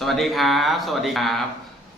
สวัสดีครับ สวัสดีครับ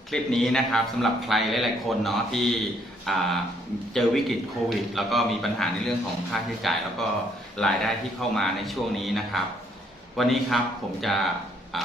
คลิปนี้นะครับสำหรับใครหลาย ๆ คนเนาะที่เจอวิกฤตโควิด แล้วก็มีปัญหาในเรื่องของค่าใช้จ่าย แล้วก็รายได้ที่เข้ามาในช่วงนี้นะครับ วันนี้ครับผมจะ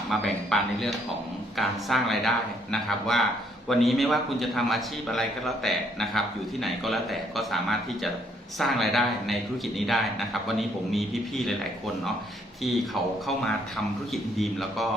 มาแบ่งปันในเรื่องของการสร้างรายได้นะครับว่า วันนี้ไม่ว่าคุณจะทำอาชีพอะไรก็แล้วแต่นะครับ อยู่ที่ไหนก็แล้วแต่ก็สามารถที่จะสร้างรายได้ในธุรกิจนี้ได้นะครับ วันนี้ผมมีพี่ๆหลาย ๆ คนเนาะที่เขาเข้ามาทำธุรกิจดีม แล้วก็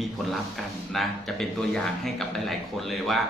มีผลลัพธ์กันนะจะเป็นตัวอย่างให้กับหลาย ๆ คนเลยว่า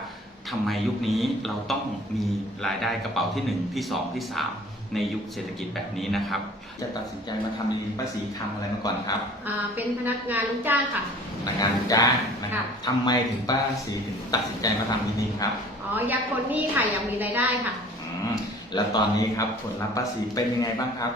ทำไมยุคนี้เราต้องมีรายได้กระเป๋าที่หนึ่งที่สองที่สาม ในยุคเศรษฐกิจแบบนี้นะครับ จะตัดสินใจมาทำดีมป้าสีทำอะไรมาก่อนครับอ่าเป็นพนักงานลูกจ้างค่ะพนักงานจ้างนะครับค่ะทำไมถึงป้าสีถึงตัดสินใจมาทำดีๆครับอ๋ออยากคนหนี้ค่ะอยากมีรายได้ค่ะ อืมแล้วตอนนี้ครับผลลัพธ์ป้าสีเป็นยังไงบ้างครับ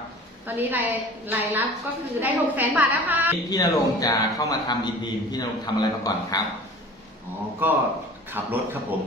ตอนนี้รายรายรับก็คือได้หกแสนบาทแล้วค่ะพี่พี่นรงค์จะเข้ามาทำอินดีมพี่นรงค์ทำอะไรมาก่อนครับอ๋อ ก็ขับรถครับผม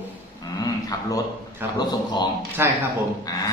อืมขับรถครับ ขัรถส่งของ ใช่ครับผม อ่า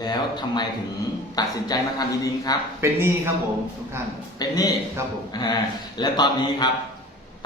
แล้วทำไมถึงตัดสินใจมาทำอินดีมครับ เป็นหนี้ครับผมทุกท่านเป็นหนี่ครับผม อ่าแล้วตอนนี้ครับ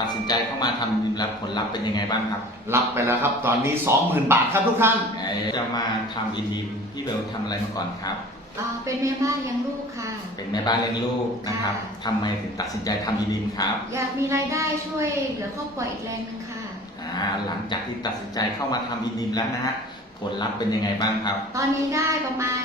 ตัดสินใจเข้ามาทำอินดีมแล้วผลลัพธ์เป็นยังไงบ้างครับรับไปแล้วครับ ตอนนี้ 20,000 บาทครับทุกท่านไหนจะมาทำอินดีมพี่เบลทำอะไรมาก่อนครับอ่าเป็นแม่บ้านเลี้ยงลูกค่ะ เป็นแม่บ้านเลี้ยงลูกนะครับค่ะ ทำไมถึงตัดสินใจทำอีดีมครับ อยากมีรายได้ช่วยเหลือครอบครัวอีกแรงหนึ่งค่ะ อ่าหลังจากที่ตัดสินใจเข้ามาทำอีดีมแล้วนะฮะ ผลลัพธ์เป็นยังไงบ้างครับ ตอนนี้ได้ประมาณ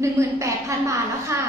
หนึ่งหมื่นแปดพันบาทแล้วค่ะ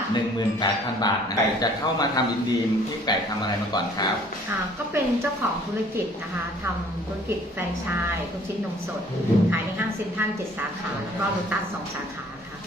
18,000บาทนะไก่จะเข้ามาทำอีดีมพี่ไก่ทำอะไรมาก่อนครับค่ะก็เป็นเจ้าของธุรกิจนะคะทำธุรกิจแฟรนไชส์ลูกชิ้นนมสด ขายในห้างเซ็นทรัลเจ็ดสาขา แล้วก็โลตัสสองสาขาค่ะ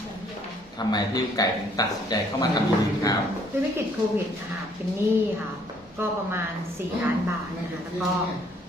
ทำไมพี่ไก่ถึงตัดสินใจเข้ามาทำอีดีมครับธุรกิจโควิดนะคะเป็นหนี้ค่ะ ก็ประมาณ4ล้านบาทนะคะแล้วก็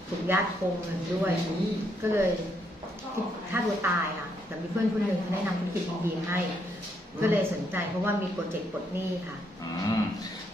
ถูกญาติโกงเงินด้วย ก็เลย คิดฆ่าตัวตายค่ะ แต่มีเพื่อนคนหนึ่งเขาแนะนำธุรกิจดีๆให้ ก็เลยสนใจเพราะว่ามีโปรเจกต์ปลดหนี้ค่ะ อืม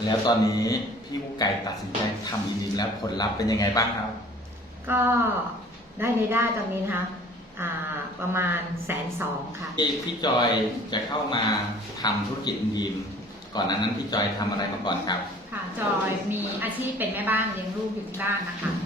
แล้วตอนนี้พี่ไก่ตัดสินใจทำอีดีมแล้วผลลัพธ์เป็นยังไงบ้างครับ ก็ได้รายได้ตอนนี้นะคะอ่าประมาณแสนสองค่ะพี่พี่จอยจะเข้ามาทำธุรกิจอีดีมก่อนหนานั้นพี่จอยทำอะไรมาก่อนครับ ค่ะจอยมีอาชีพเป็นแม่บ้านเลี้ยงลูกอยู่ที่บ้านนะคะอืม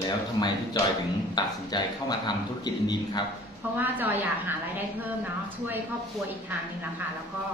แล้วทำไมพี่จอยถึงตัดสินใจเข้ามาทำธุรกิจอินดีมครับ เพราะว่าจอยอยากหารายได้เพิ่มเนาะช่วยครอบครัวอีกทางหนึ่งละค่ะแล้วก็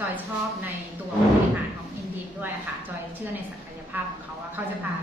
จอยชอบในตัวผู้บริหารของอินดีด้วยอะค่ะ จอยเชื่อในศักยภาพของเขาว่าเขาจะพา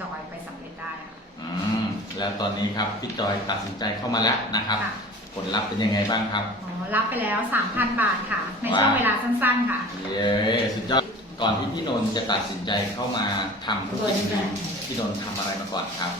จอยไปสำเร็จได้ค่ะ อืมแล้วตอนนี้ครับพี่จอยตัดสินใจเข้ามาแล้วนะครับ ค่ะ ผลลัพธ์เป็นยังไงบ้างครับ อ๋อรับไปแล้ว 3,000 บาทค่ะ ในช่วงว้าว เวลาสั้นๆค่ะ เย้สุดยอด ก่อนที่พี่นนท์จะตัดสินใจเข้ามาทำธุรกิจอินดีมพี่นนท์ทำอะไรมาก่อนครับ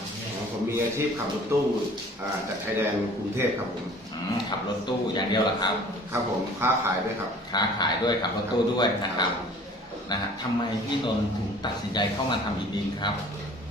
ผมมีอาชีพขับรถตู้อ่าจากชายแดนกรุงเทพครับผมอืมขับรถตู้อย่างเดียวเหรอครับ ครับผมค้าขายด้วยครับค้าขายด้วยขับรถตู้ด้วยนะครับนะฮะทำไมพี่นนท์ถึงตัดสินใจเข้ามาทำอินดีมครับ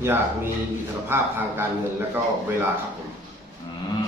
อยากมีอิสรภาพทางการเงินและก็เวลาครับผมอืม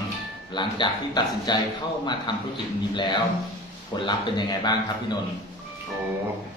หลังจากที่ตัดสินใจเข้ามาทำธุรกิจอินดีมแล้ว ผลลัพธ์เป็นยังไงบ้างครับพี่นนท์ โอ้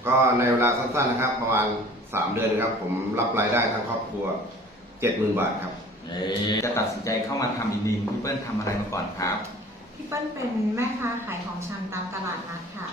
ก็ในเวลาสั้นๆนะครับ ประมาณ 3 เดือนนะครับ ผมรับรายได้ทั้งครอบครัว 70,000 บาทครับ เอ๊ะจะตัดสินใจเข้ามาทำอินดีมพี่เปิ้ลทำอะไรมาก่อนครับพี่เปิ้ลเป็นแม่ค้าขายของชำตามตลาดนัดค่ะ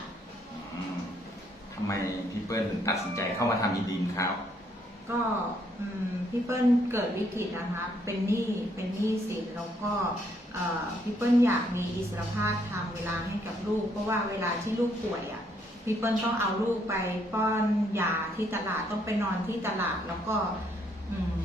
อืมทำไมพี่เปิ้ลถึงตัดสินใจเข้ามาทำอินดีมครับก็อืมพี่เปิ้ลเกิดวิกฤตนะคะ เป็นหนี้เป็นหนี้สินแล้วก็เอ่อพี่เปิ้ลอยากมีอิสรภาพทางเวลาให้กับลูก เพราะว่าเวลาที่ลูกป่วยอะ่ะ พี่เปิ้ลต้องเอาลูกไปป้อนยาที่ตลาดต้องไปนอนที่ตลาดแล้วก็ อืม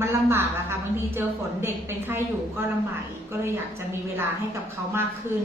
มันลำบากอะค่ะบางทีเจอฝนเด็กเป็นไข้อยู่ก็ลำบากอีกก็เลยอยากจะมีเวลาให้กับเขามากขึ้น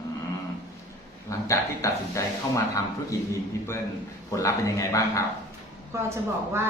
อืมหลังจากที่ตัดสินใจเข้ามาทำธุรกิจอินดีมพี่เปิ้ลผลลัพธ์เป็นยังไงบ้างครับ ก็จะบอกว่า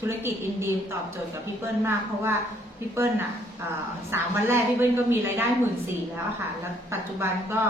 ธุรกิจอินดีมตอบโจทย์กับพี่เปิ้ลมาก เพราะว่าพี่เปิ้ลอะเอ่อสามวันแรกพี่เปิ้ลก็มีรายได้หมื่นสี่แล้วอะค่ะ แล้วปัจจุบันก็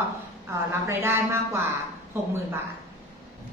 เอ่อรับรายได้มากกว่า หกหมื่นบาท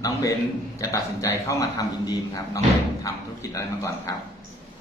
น้องเบนจะตัดสินใจเข้ามาทำอินดีมครับ น้องเบนทำธุรกิจอะไรมาก่อนครับ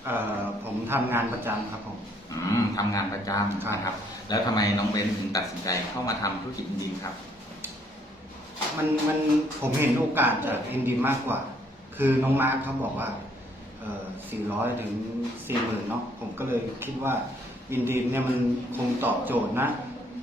เอ่อผมทำงานประจำครับผม อืมทำงานประจำนะครับ แล้วทำไมน้องเบนถึงตัดสินใจเข้ามาทำธุรกิจอินดีมครับ มันมันผมเห็นโอกาสจากอินดีมากกว่า คือน้องมาร์คเขาบอกว่าเออสี่ร้อยถึงสี่หมื่นเนาะผมก็เลยคิดว่าอินดีมเนี่ยมันคงตอบโจทย์นะ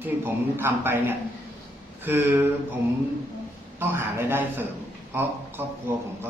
ที่ผมทำไปเนี่ย คือผม ต้องหารายได้เสริม เพราะครอบครัวผมก็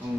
ต้อง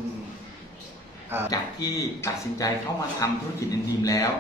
เอ่อ จากที่ตัดสินใจเข้ามาทำธุรกิจอินดีมแล้ว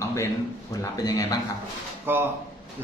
น้องเบนผลลัพธ์เป็นยังไงบ้างครับก็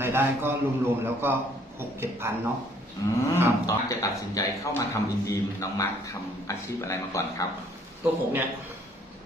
รายได้ก็รวมๆแล้วก็หกเจ็ดพันเนาะอืมตอนจะตัดสินใจเข้ามาทำอินดีมน้องมาร์คทำอาชีพอะไรมาก่อนครับ ตัวผมเนี่ย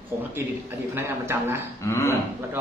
ผมอดีตอดีตพนักงานประจำนะ อืม แล้วก็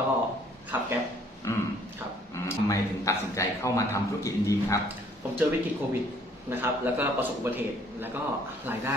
ขับแก๊ปอืมครับอืมทำไมถึงตัดสินใจเข้ามาทำธุรกิจอินดีมครับ ผมเจอวิกฤตโควิดนะครับ แล้วก็ประสบอุบัติเหตุแล้วก็รายได้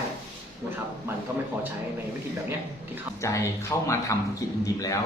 นะครับ มันก็ไม่พอใช้ในวิธีแบบเนี้ยที่เขาใจเข้ามาทำธุรกิจอินดีมแล้ว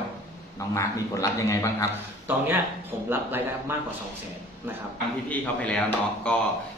น้องมาร์คมีผลลัพธ์ยังไงบ้างครับ ตอนเนี้ยผมรับรายได้มากกว่า 2 0 0 0 0นนะครับ ฟังพี่ๆเขาไปแล้วเนาะก็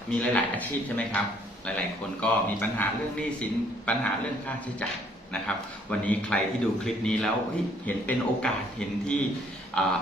มีหลาย ๆ อาชีพใช่ไหมครับ หลาย ๆ คนก็มีปัญหาเรื่องหนี้สินปัญหาเรื่องค่าใช้จ่าย นะครับ วันนี้ใครที่ดูคลิปนี้แล้วเห็นเป็นโอกาสเห็นที่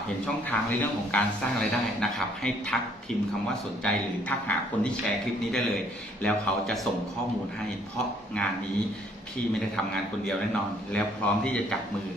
เห็นช่องทางในเรื่องของการสร้างรายได้นะครับ ให้ทักพิมพ์คำว่าสนใจหรือทักหาคนที่แชร์คลิปนี้ได้เลย แล้วเขาจะส่งข้อมูลให้ เพราะงานนี้พี่ไม่ได้ทำงานคนเดียวแน่นอน แล้วพร้อมที่จะจับมือ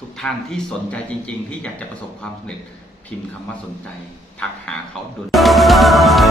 ทุกท่านที่สนใจจริง ๆ ที่อยากจะประสบความสำเร็จพิมพ์คำว่าสนใจ ทักหาเขาดยชูสว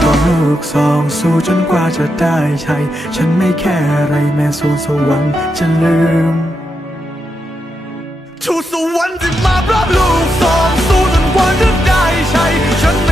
รอลูกสองสู้จนกว่าจะได้ใช้ฉันไม่แค่อะไรแม้สู่สวรรค์จะลืมชูสวรรค์ที่มารับลูกสองสู้จนกว่าจะได้ใช้ฉันไม่